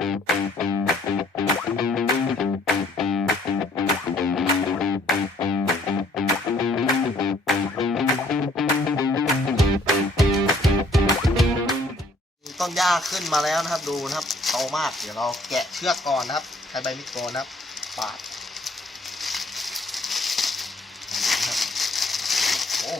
ต้นหญ้าขึ้นมาแล้วนะครับดูนะครับโตมากเดี๋ยวเราแกะเชือกก่อนนะครับใช้ใบมิดโกนนะครับปาดนี่นะครับโอ้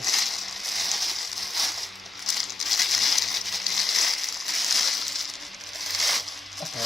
โอ้โห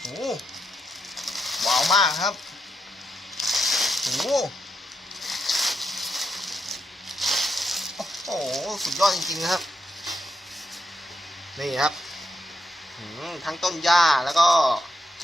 โอ้โหว้าวมากครับโอ้โหโอ้โหสุดยอดจริงๆนะครับ นี่ครับทั้งต้นหญ้าแล้วก็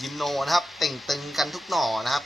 ยิมโนนะครับเต่งตึงกันทุกหน่อนะครับ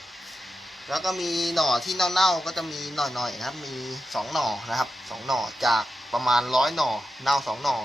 แล้วก็มีหน่อที่เน่าๆก็จะมีหน่อยๆนะครับ มีสองหน่อนะครับสองหน่อจากประมาณร้อยหน่อเน่าสองหน่อ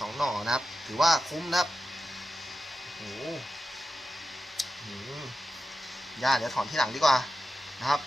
สองหน่อนะครับ ถือว่าคุ้มนะครับโอ้โหหืมหญ้าเดี๋ยวถอนที่หลังดีกว่านะครับ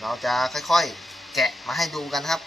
เราจะค่อยๆ แกะมาให้ดูกันครับ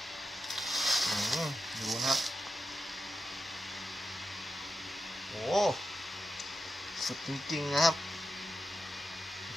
ดูนะครับโอ้สุดจริงๆนะครับ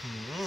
หืม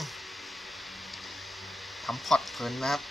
ทำพอร์ตเพลินนะครับ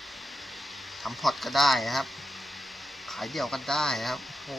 ทำพอร์ตก็ได้นะครับ ขายเดี่ยวกันได้นะครับโอ้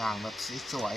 ด่างแบบสวย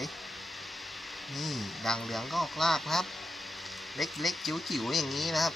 ๆนี่ด่างเหลืองก็ออกลากนะครับ เล็กๆจิ๋วๆอย่างนี้นะครับ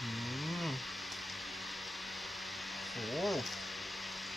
อืมโอ้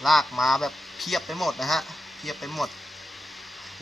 ลากมาแบบเพียบไปหมดนะฮะเพียบไปหมด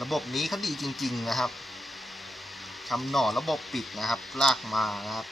ระบบนี้เขาดีจริง ๆนะครับทำหน่อระบบปิดนะครับ ลากมานะครับ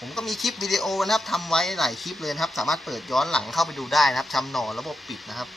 ผมก็มีคลิปวิดีโอนะครับทำไว้หลายคลิปเลยนะครับ สามารถเปิดย้อนหลังเข้าไปดูได้นะครับทำหน่อระบบปิดนะครับ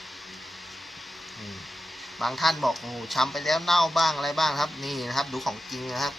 บางท่านบอกโอ้โหช้ำไปแล้วเน่าบ้างอะไรบ้างครับ นี่นะครับ ดูของจริงนะครับ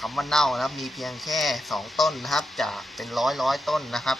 คำว่าเน่านะครับ มีเพียงแค่สองต้นนะครับ จากเป็นร้อยร้อยต้นนะครับ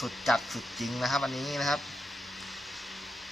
สุดจัดสุดจริงนะครับ อันนี้นะครับ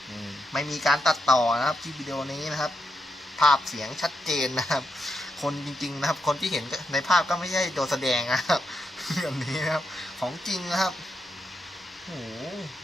อืมไม่มีการตัดต่อนะครับที่วิดีโอนี้นะครับ ภาพเสียงชัดเจนนะครับ คนจริง ๆ นะครับ คนที่เห็นในภาพก็ไม่ใช่ตัวแสดงนะครับแบบนี้นะครับ ของจริงนะครับโอ้โห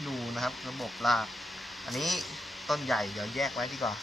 ดูนะครับ ระบบลาก อันนี้ ต้นใหญ่เดี๋ยวแยกไว้ดีกว่า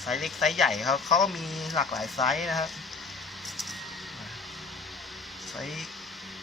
ไซส์เล็กไซส์ใหญ่เขาเขาก็มีหลากหลายไซส์นะครับไซส์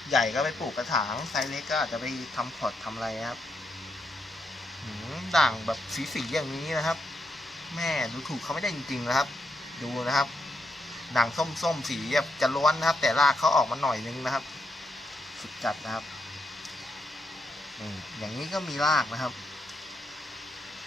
ใหญ่ก็ไปปลูกกระถางไซส์เล็กก็อาจจะไปทำพอร์ตทำอะไรครับด่างแบบสีสีๆอย่างนี้นะครับ แม่ดูถูกเขาไม่ได้จริงๆนะครับ ดูนะครับด่างส้มๆสีแบบจะล้วนนะครับ แต่รากเขาออกมาหน่อยนึงนะครับ สุดจัดนะครับ อืมอย่างนี้ก็มีรากนะครับ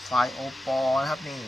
ไฟโอปอนะครับนี่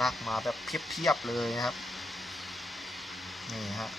รากมาแบบเพียบๆเลยนะครับ นี่ฮะ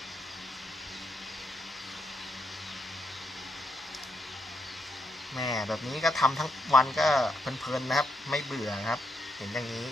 แม่แบบนี้ก็ทำทั้งวันก็เพลินๆนะครับ ไม่เบื่อนะครับ เห็นอย่างนี้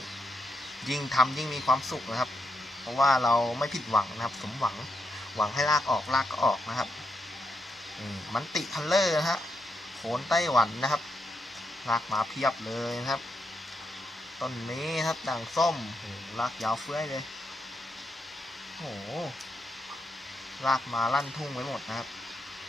ยิ่งทำยิ่งมีความสุขนะครับ เพราะว่าเราไม่ผิดหวังนะครับ สมหวังหวังให้ลากออกลากก็ออกนะครับ มันติคัลเลอร์นะฮะโขนไต้หวันนะครับลากมาเพียบเลยนะครับ ต้นนี้ครับด่างส้มโหลากยาวเฟื้อยเลยโอ้โหลากมาลั่นทุ่งไว้หมดนะครับ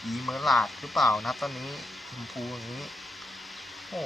อีเมอร์ลาดหรือเปล่านะครับ ตอนนี้ชมพูอย่างนี้ โอ้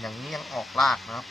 อย่างนี้ยังออกลากนะครับ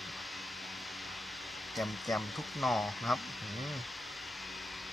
แจมแจมทุกหน่อนะครับอืม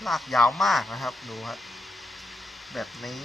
ลากยาวมากนะครับ ดูครับ แบบนี้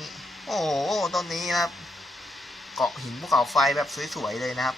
โอ้โหต้นนี้นะครับ เกาะหินภูเขาไฟแบบสวยๆเลยนะครับ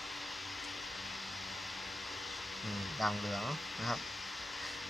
ด่างเหลืองนะครับ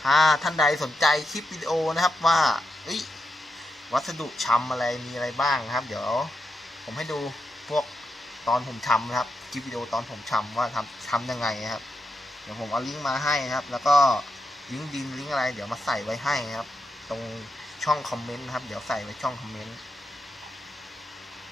ถ้าท่านใดสนใจคลิปวิดีโอนะครับว่าวัสดุชำอะไรมีอะไรบ้างนะครับ เดี๋ยว ผมให้ดูพวกตอนผมชำนะครับคลิปวิดีโอตอนผมชำว่าทำทำยังไงนะครับ เดี๋ยวผมเอาลิงก์มาให้นะครับ แล้วก็ลิงก์ดินลิงก์อะไร เดี๋ยวมาใส่ไว้ให้นะครับ ตรง ช่องคอมเมนต์นะครับ เดี๋ยวใส่ไว้ช่องคอมเมนต์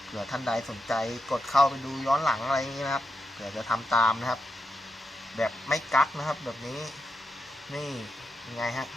เผื่อท่านใดสนใจกดเข้าไปดูย้อนหลังอะไรอย่างนี้นะครับเผื่อจะทำตามนะครับ แบบไม่กักนะครับ แบบนี้ นี่ยังไงฮะ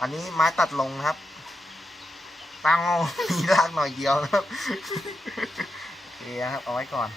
อันนี้ไม้ตัดลงนะครับปังมีรากหน่อยเดียวนะครับโอเคครับเอาไว้ก่อน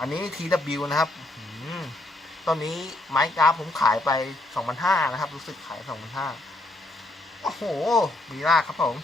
อันนี้ TW นะครับอืมตอนนี้ไม้กราฟผมขายไปสองพันห้านะครับ รู้สึกขายสองพันห้า โอ้โหมีรากครับผม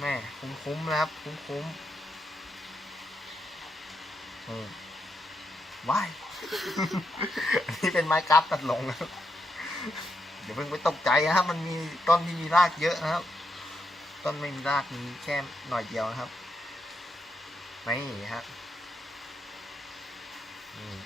แม่คุ้มๆนะครับ คุ้มๆอืมว้ายอันนี้เป็นไม้กราฟตัดลงนะครับเดี๋ยวเพิ่งไปตกใจนะครับ มันมีต้นที่มีรากเยอะนะครับ ต้นไม่มีรากมีแค่หน่อยเดียวนะครับนี่ฮะอืม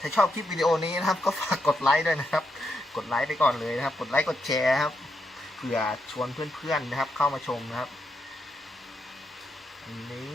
ถ้าชอบคลิปวิดีโอนี้นะครับ ก็ฝากกดไลค์ด้วยนะครับ กดไลค์ไปก่อนเลยนะครับ กดไลค์กดแชร์ครับ ผื่อชวนเพื่อนๆนะครับ เข้ามาชมนะครับ อันนี้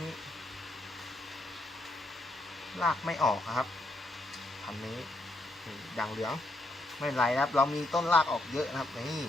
ลากไม่ออกครับอันนี้ด่างเหลืองไม่เป็นไรนะครับ เรามีต้นรากออกเยอะนะครับนี่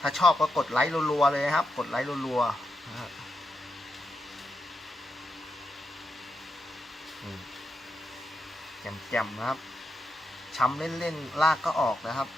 ถ้าชอบก็กดไลค์รัวๆเลยนะครับ กดไลค์รัวๆนะฮะอืมแจ่มๆนะครับ ช้ำเล่นๆลากก็ออกนะครับ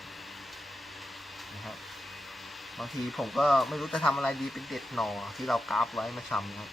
นะครับ บางทีผมก็ไม่รู้จะทำอะไรดีเป็นเด็ดหนอที่เรากราฟไว้มาช้ำนะครับ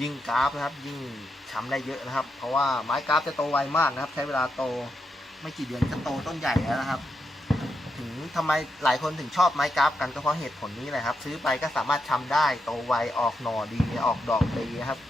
ยิ่งกราฟนะครับ ยิ่งช้ำได้เยอะนะครับ เพราะว่าไม้กราฟจะโตไวมากนะครับ ใช้เวลาโตไม่กี่เดือนก็โตต้นใหญ่แล้วนะครับ ถึงทำไมหลายคนถึงชอบไม้กราฟกันก็เพราะเหตุผลนี้แหละครับ ซื้อไปก็สามารถช้ำได้โตไวออกหน่อดีออกดอกดีนะครับ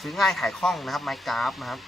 ซื้อง่ายขายคล่องนะครับไม้กราฟนะครับ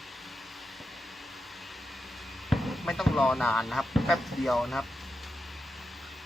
ไม่ต้องรอนานนะครับ แป๊บเดียวนะครับ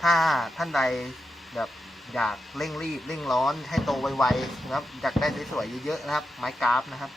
ถ้าท่านใดแบบอยากเร่งรีบเร่งร้อนให้โตไวๆนะครับ อยากได้สวยๆเยอะๆนะครับ ไม้กราฟนะครับ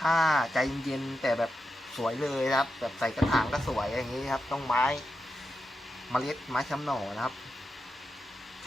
ถ้าใจเย็นๆแต่แบบสวยเลยนะครับ แบบใส่กระถางก็สวยอย่างนี้ครับ ต้องไม้มเมล็ดไม้ช้ำหน่อนะครับ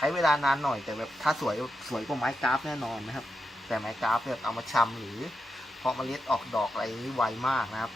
ช้เวลานานหน่อยแต่แบบถ้าสวยสวยกว่าไม้กราฟแน่นอนนะครับ แต่ไม้กราฟแบบเอามาชำหรือเพราะเมล็ดออกดอกอะไรนี้ไวมากนะครับ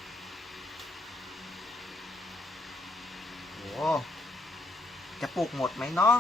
โอ้จะปลูกหมดไหมเนาะ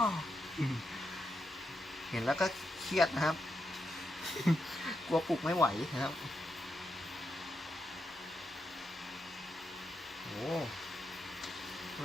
เห็นแล้วก็เครียดนะครับ กลัวปลูกไม่ไหวนะครับโอ้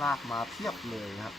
ลากมาเพียบเลยนะครับ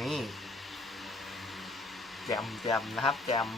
นี่แจมแจมนะครับ แจม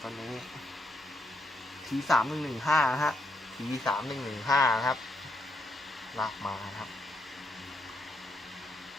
ตอนนี้ทีสามหนึ่งหนึ่งห้าฮะทีสามหนึ่งหนึ่งห้าครับ ลากมาครับ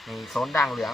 นี่โซนด่างเหลือง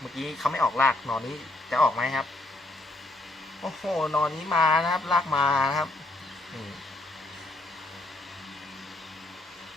เมื่อกี้เขาไม่ออกลากนอนนี้จะออกไหมครับ โอ้โห นอนนี้มานะครับ ลากมานะครับนี่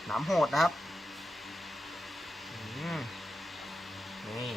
นามโหดนะครับ อืม นี่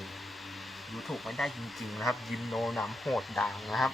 ดูถูกไม่ได้จริง ๆ นะครับ ยิมโนนามโหดด่างนะครับ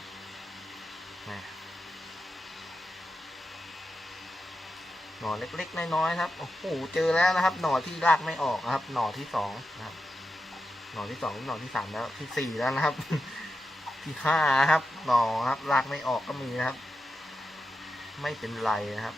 หน่อเล็กๆน้อยๆครับ โอ้โห เจอแล้วนะครับ หน่อที่รากไม่ออกนะครับ หน่อที่สองนะครับ หน่อที่สองหน่อที่สามแล้วที่สี่แล้วนะครับ ที่ห้าครับ หน่อครับรากไม่ออกก็มีนะครับ ไม่เป็นไรนะครับ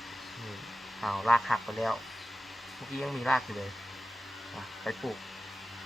อ้าวรากหักไปแล้ว เมื่อกี้ยังมีรากอยู่เลย ไปปลูก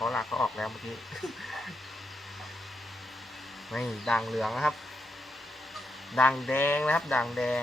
เพราะรากก็ออกแล้วเมื่อกี้นี่ด่างเหลืองนะครับ ด่างแดงนะครับ ด่างแดง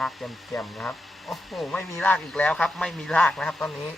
รากแจ่มๆนะครับ โอ้โห ไม่มีรากอีกแล้วครับ ไม่มีรากนะครับ ตอนนี้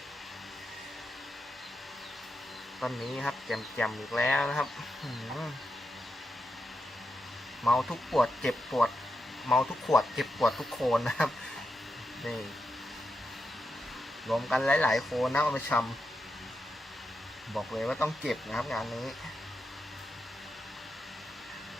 ตอนนี้ครับแจ่มๆอีกแล้วนะครับ เมาทุกปวด เจ็บปวด เมาทุกขวด เจ็บปวดทุกโคนนะครับ นี่ รวมกันหลาย ๆ โคนนะเอาไปชำ บอกเลยว่าต้องเจ็บนะครับ งานนี้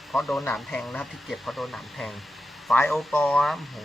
เพราะโดนหนามแทงนะครับ ที่เจ็บเพราะโดนหนามแทงไฟโอปอครับโห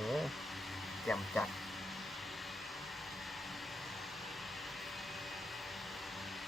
แจ่มจัด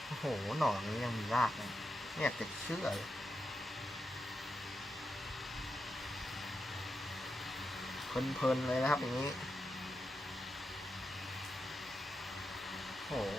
โอ้โหหน่อนี้ยังมีรากนะเนี่ยจะเชื่อเพลินๆเลยนะครับอย่างนี้โอ้โห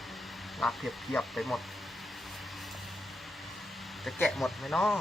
รากเพียบๆไปหมด จะแกะหมดไหมเนาะ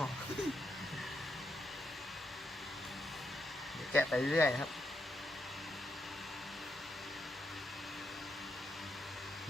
เดี๋ยวแกะไปเรื่อยครับ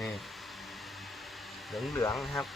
นี่ เหลืองๆนะครับ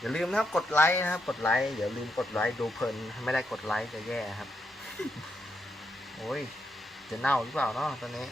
อย่าลืมนะครับกดไลค์นะครับ กดไลค์อย่าลืมกดไลค์ดูเพลินไม่ได้กดไลค์จะแย่ครับ โอ้ย จะเน่าหรือเปล่าเนาะตอนนี้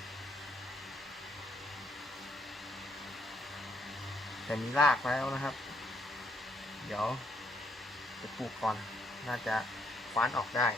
แต่มีรากแล้วนะครับ เดี๋ยวจะปลูกก่อน น่าจะคว้านออกได้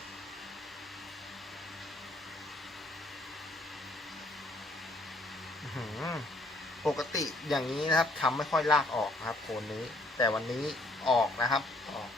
ปกติอย่างนี้นะครับทำไม่ค่อยลากออกนะครับโคนนี้ แต่วันนี้ออกนะครับ ออก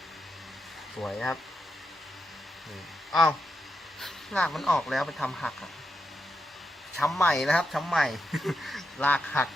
สวยครับเอ้าวลากมันออกแล้วไปทำหักอะช้ำใหม่นะครับช้ำใหม่ ลากหัก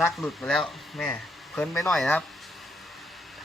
ลากหลุดไปแล้ว แม่ เพลินไปหน่อยนะครับ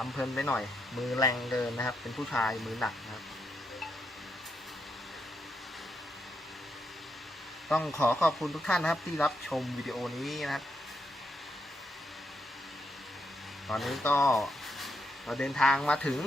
ทำเพลินไปหน่อย มือแรงเกินนะครับ เป็นผู้ชายมือหนักนะครับ ต้องขอขอบคุณทุกท่านนะครับ ที่รับชมวิดีโอนี้นะครับ ตอนนี้ก็เราเดินทางมาถึง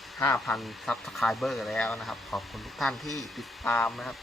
5,000 ซับสไครเบอร์แล้วนะครับ ขอบคุณทุกท่านที่ติดตามนะครับ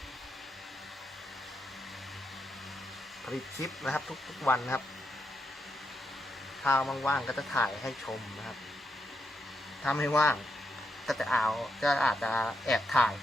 ผลิตคลิปนะครับทุกๆวันนะครับ ถ้าว่างๆก็จะถ่ายให้ชมนะครับ ถ้าไม่ว่าง ก็จะเอาจะอาจจะแอบถ่าย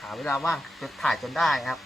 หาเวลาว่างจะถ่ายจนได้ครับ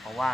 เพราะว่า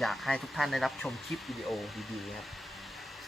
อยากให้ทุกท่านได้รับชมคลิปวิดีโอดีๆครับ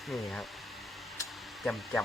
นี่ครับจำจ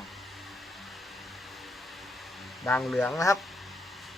ำดังเหลืองนะครับ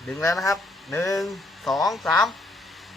ดึงแล้วนะครับ หนึ่ง สอง สาม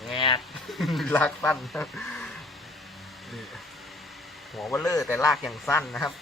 แงดลากสั้นครับนี่ หัวเบลเลอร์แต่ลากอย่างสั้นนะครับ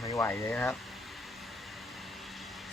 ไม่ไหวเลยนะครับ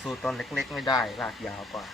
สู้ต้นเล็กๆไม่ได้ลากยาวกว่า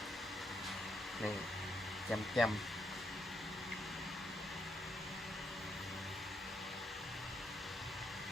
นี่แจมแจม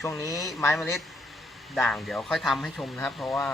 ช่วงนี้ไม้เมล็ดด่างเดี๋ยวค่อยทำให้ชมนะครับ เพราะว่า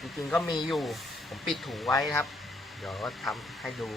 จริงๆก็มีอยู่ ผมปิดถุงไว้ครับ เดี๋ยวทำให้ดู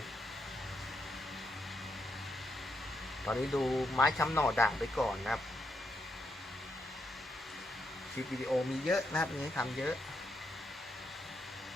ตอนนี้ดูไม้ช้ำหน่อด่างไปก่อนนะครับคลิปวิดีโอมีเยอะนะครับมีให้ทำเยอะ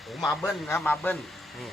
โอ้มาเบิ้ลนะมาเบิ้ลนี่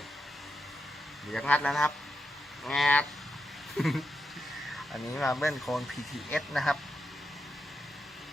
เดี๋ยวงัดแล้วนะครับงัดอันนี้มาเบิ้ลโคน PTS นะครับ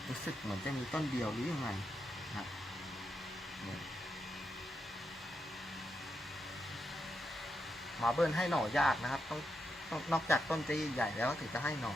รู้สึกเหมือนจะมีต้นเดียวหรือยังไงนะครับมาเบิ้ลให้หน่อยากนะครับ ต้อง นอกจากต้นจะใหญ่แล้วถึงจะให้หน่อ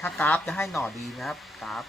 ถ้ากราฟจะให้หน่อดีนะครับกราฟ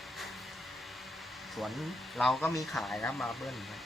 สวนเราก็มีขายนะมาเบิ้ลนะ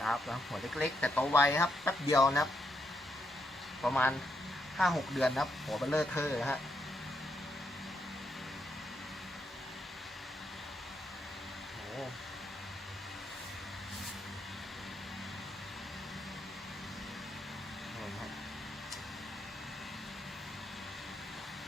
กราฟนะหัวเล็ก ๆ แต่โตไวครับแป๊บเดียวนะครับ ประมาณห้าหกเดือนนะครับ หัวเบลเลอร์เทอร์ฮะโอ้นี่ฮะ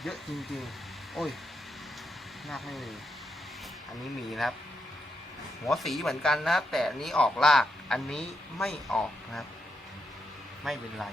เยอะจริงๆ โอ้ยนาคไม่มี อันนี้มีนะครับ หัวสีเหมือนกันนะแต่อันนี้ออกลาก อันนี้ไม่ออกนะครับ ไม่เป็นไร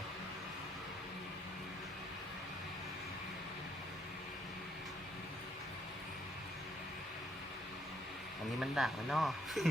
อันนี้มันด่างมันนอ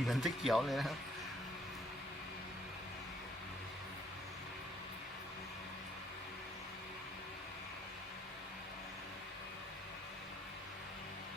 เหมือนจะเขียวเลยนะครับ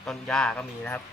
ต้นหญ้าก็มีนะครับ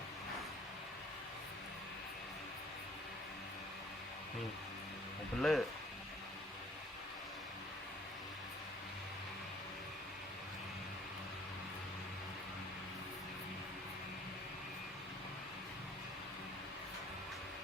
นี่ผมเป็นเลอร์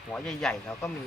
หัวใหญ่ๆเราก็มี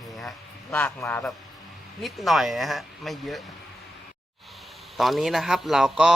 นี่ฮะลากมาแบบนิดหน่อยนะฮะ ไม่เยอะ ตอนนี้นะครับเราก็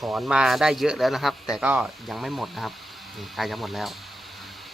ถอนมาได้เยอะแล้วนะครับ แต่ก็ยังไม่หมดนะครับนี่ใกล้จะหมดแล้ว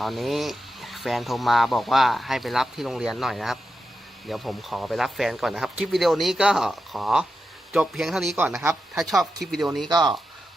ตอนนี้แฟนโทรมาบอกว่าให้ไปรับที่โรงเรียนหน่อยนะครับ เดี๋ยวผมขอไปรับแฟนก่อนนะครับ คลิปวิดีโอนี้ก็ขอจบเพียงเท่านี้ก่อนนะครับ ถ้าชอบคลิปวิดีโอนี้ก็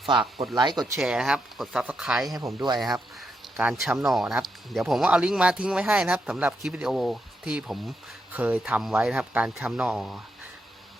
ฝากกดไลค์กดแชร์นะครับ กด Subscribe ให้ผมด้วยนะครับ การช้ำหน่อนะครับ เดี๋ยวผมเอาลิงก์มาทิ้งไว้ให้นะครับสำหรับคลิปวิดีโอที่ผมเคยทำไว้นะครับ การช้ำหน่อ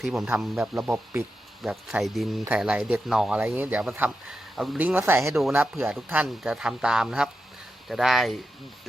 ที่ผมทำแบบระบบปิด แบบใส่ดินใส่อะไรเด็ดหน่ออะไรอย่างเงี้ยเดี๋ยวมาทำเอาลิงก์มาใส่ให้ดูนะเผื่อทุกท่านจะทำตามนะครับ จะได้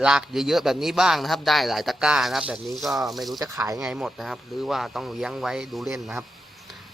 ลากเยอะๆแบบนี้บ้างนะครับ ได้หลายตะกร้านะครับ แบบนี้ก็ไม่รู้จะขายไงหมดนะครับ หรือว่าต้องเลี้ยงไว้ดูเล่นนะครับ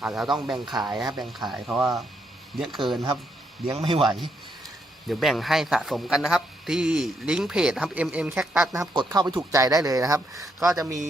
อาจจะต้องแบ่งขายนะครับแบ่งขายเพราะว่าเยอะเกินครับ เลี้ยงไม่ไหว เดี๋ยวแบ่งให้สะสมกันนะครับ ที่ลิงก์เพจครับ mm cactus นะครับ กดเข้าไปถูกใจได้เลยนะครับ ก็จะมี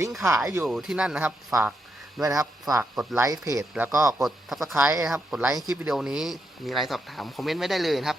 ลิงก์ขายอยู่ที่นั่นนะครับ ฝาก ด้วยนะครับ ฝากกดไลค์เพจแล้วก็กด subscribe นะครับ กดไลค์คลิปวิดีโอนี้ มีอะไรสอบถามคอมเมนต์ไม่ได้เลยนะครับ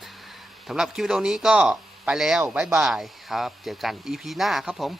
สำหรับคลิปวิดีโอนี้ก็ไปแล้วบ๊ายบายครับ เจอกัน EP หน้าครับผม